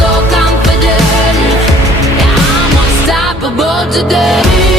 so confident. Yeah, I'm unstoppable today.